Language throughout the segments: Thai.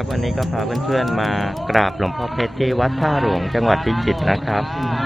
ครับ วันนี้ก็พาเพื่อนๆมากราบหลวงพ่อเพชรที่วัดท่าหลวงจังหวัดพิจิตรนะครับ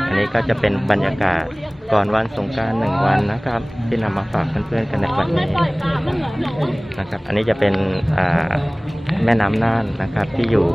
อันนี้ก็จะเป็นบรรยากาศก่อนวันสงกรารหนึ่งวันนะครับ ที่นำมาฝากเพื่อนๆกันในวันนี้นะครับ อันนี้จะเป็นอ่าแม่น้ำน่านนะครับ ที่อยู่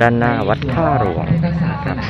ด้านหน้าวัดท่าหลวงพุทธศาสนา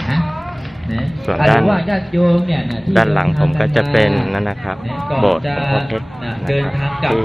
นะส่วนด้านหรือว่าญาติโยมเนี่ยะที่ด้านหลังผมก็จะเป็นดิทางนั่นนะครับเนี่ยก่อนโบสถ์หลวงพ่อเพชรนะนะเดินครับทางกลับที่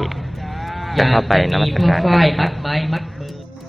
จะเข้าไปนมัสการฝ้ายกัมันดไม้มัดมือ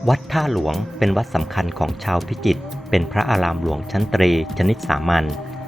วัดท่าหลวงเป็นวัดสำคัญของชาวพิจิตร เป็นพระอารามหลวงชั้นตรีชนิดสามัญ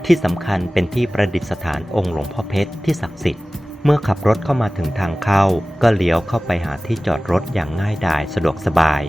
ที่สำคัญเป็นที่ประดิษฐานองค์หลวงพ่อเพชรที่ศักดิ์สิทธิ์ เมื่อขับรถเข้ามาถึงทางเข้า ก็เลี้ยวเข้าไปหาที่จอดรถอย่างง่ายดายสะดวกสบาย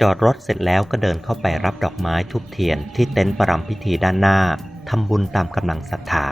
จอดรถเสร็จแล้วก็เดินเข้าไปรับดอกไม้ทุบเทียนที่เต็นท์ประรำพิธีด้านหน้าทำบุญตามกำลังศรัทธา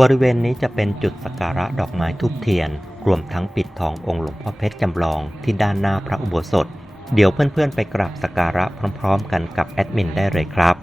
บริเวณนี้จะเป็นจุดสักการะดอกไม้ทุบเทียน รวมทั้งปิดทององค์หลวงพ่อเพชรจำลองที่ด้านหน้าพระอุโบสถ เดี๋ยวเพื่อนๆไปกราบสักการะพร้อมๆ กันกับแอดมินได้เลยครับ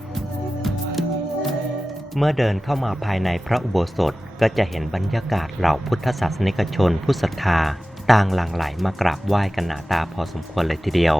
เมื่อเดินเข้ามาภายในพระอุโบสถก็จะเห็นบรรยากาศเหล่าพุทธศาสนิกชนผู้ศรัทธา ต่างหลั่งไหลมากราบไหว้กันหนาตาพอสมควรเลยทีเดียว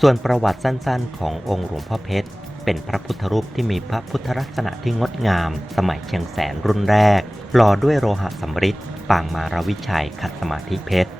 ส่วนประวัติสั้นๆ ขององค์หลวงพ่อเพชร เป็นพระพุทธรูปที่มีพระพุทธลักษณะที่งดงาม สมัยเชียงแสนรุ่นแรก หล่อด้วยโลหะสำริดปางมารวิชัยขัดสมาธิเพชร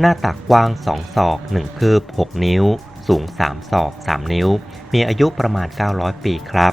หน้าตักกว้าง 2 ศอก 1 คืบ 6 นิ้ว สูง 3 ศอก 3 นิ้ว มีอายุประมาณ 900 ปีครับ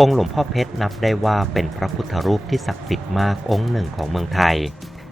องค์หลวงพ่อเพชรนับได้ว่าเป็นพระพุทธรูปที่ศักดิ์สิทธิ์มากองค์หนึ่งของเมืองไทย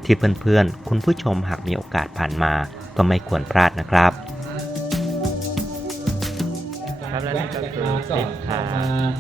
ที่เพื่อนๆ คุณผู้ชมหากมีโอกาสผ่านมา ก็ไม่ควรพลาดนะครับ ครับและนี่ก็คือทิศทา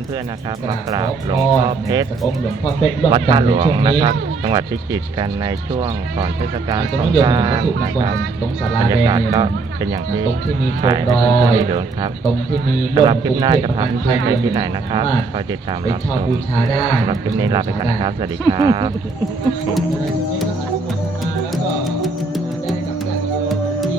งเพื่อนๆนะครับกมากราบขหลอวงพพ่อเพชรกับองค์หลวงพ่อเพชรร่วมวัดกัท่านหลในวงช่วงนะนี้ครับ จังหวัดพิจิตรกันในช่วงก่อนเทศกาลตรสงงนู้นโยกมราวัตนถุต์มงนะคคลรับตรงศาบลารรยากาศแดงก็เป็นอย่างที่ตรงที่มีโคถ่ามยดให้อเพื่อนๆยได้ดูครับตรงที่มีสำหรับคลิปหน้าจะพาเพื่อนๆไปที่ไหนนะครับคอยติดตามไปรับเช่าชมบูชาได้สำหรับคลิปนี้ลาไปก่อนนะครับสวัสดีครับ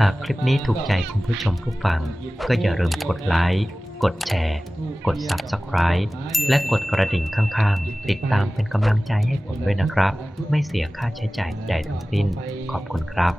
หากคลิปนี้ถูกใจคุณผู้ชมผู้ฟัง ก็อย่าลืมกดไลค์ กดแชร์ กด Subscribe และกดกระดิ่งข้างๆ ติดตามเป็นกำลังใจให้ผมด้วยนะครับ ไม่เสียค่าใช้จ่ายใดทั้งสิ้น ขอบคุณครับ